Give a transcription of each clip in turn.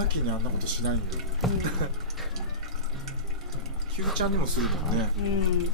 マキにあんなことしないんよキューちゃんにもするもんね。うん、うん、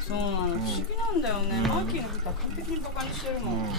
そうなの、不思議なんだよね、うん。マーキーのことは完璧にバカにしてるもん、うん。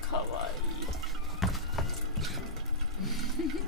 かわい。い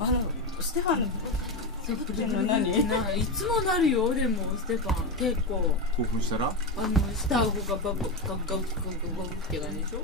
あのステファンそうプってんの何？ないつもなるよでもステファン。結構。興奮したら？あの下顎がバブガッガッガッガッガッガッって感じでしょ？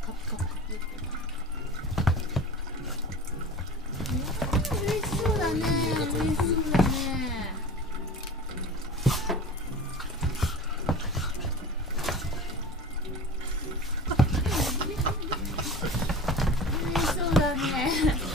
カプカプカプって嬉しそうだね嬉しそうだね嬉しそうだね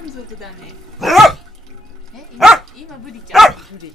満足だね。え今今ブリちゃん。ブリ